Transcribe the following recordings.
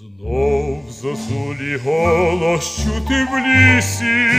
Знов зозулі голос чути в лісі,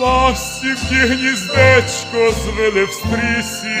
ластівки гніздечко звели в стрісі,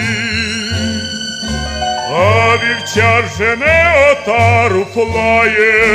а вівчар жене отару плає,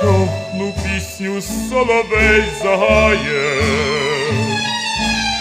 тьохну пісню соловей загає.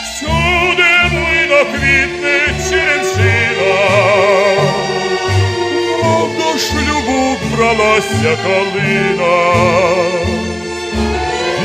Всюди буйно квітне Шлюбу бралася калина,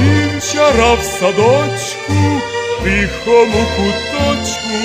Вівчара в садочку, тихому куточку.